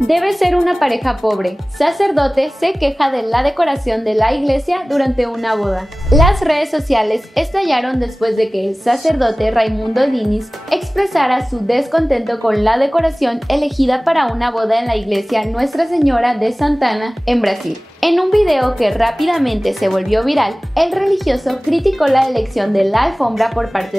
Debe ser una pareja pobre. Sacerdote se queja de la decoración de la iglesia durante una boda. Las redes sociales estallaron después de que el sacerdote Raimundo Dinis expresara su descontento con la decoración elegida para una boda en la iglesia Nuestra Señora de Santana en Brasil. En un video que rápidamente se volvió viral, el religioso criticó la elección de la alfombra por parte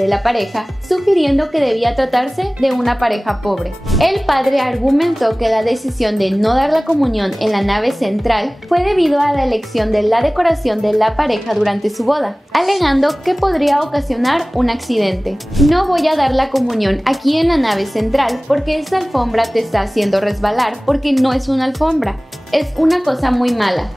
de la pareja, sugiriendo que debía tratarse de una pareja pobre. El padre argumentó que la decisión de no dar la comunión en la nave central fue debido a la elección de la decoración de la pareja durante su boda, alegando que podría ocasionar un accidente. No voy a dar la comunión aquí en la nave central porque esa alfombra te está haciendo resbalar porque no es una alfombra es una cosa muy mala,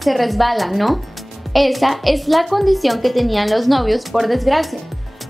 se resbala, ¿no? Esa es la condición que tenían los novios por desgracia.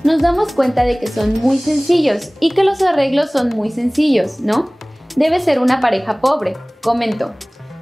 Nos damos cuenta de que son muy sencillos y que los arreglos son muy sencillos, ¿no? Debe ser una pareja pobre, comentó.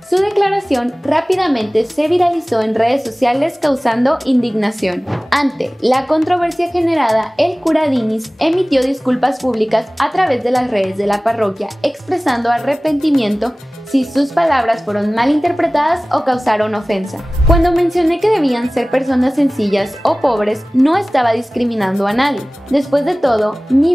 Su declaración rápidamente se viralizó en redes sociales causando indignación. Ante la controversia generada, el cura Dinis emitió disculpas públicas a través de las redes de la parroquia, expresando arrepentimiento si sus palabras fueron mal interpretadas o causaron ofensa. Cuando mencioné que debían ser personas sencillas o pobres, no estaba discriminando a nadie. Después de todo, mi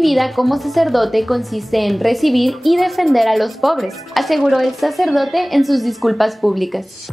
vida como sacerdote consiste en recibir y defender a los pobres, aseguró el sacerdote en sus disculpas públicas.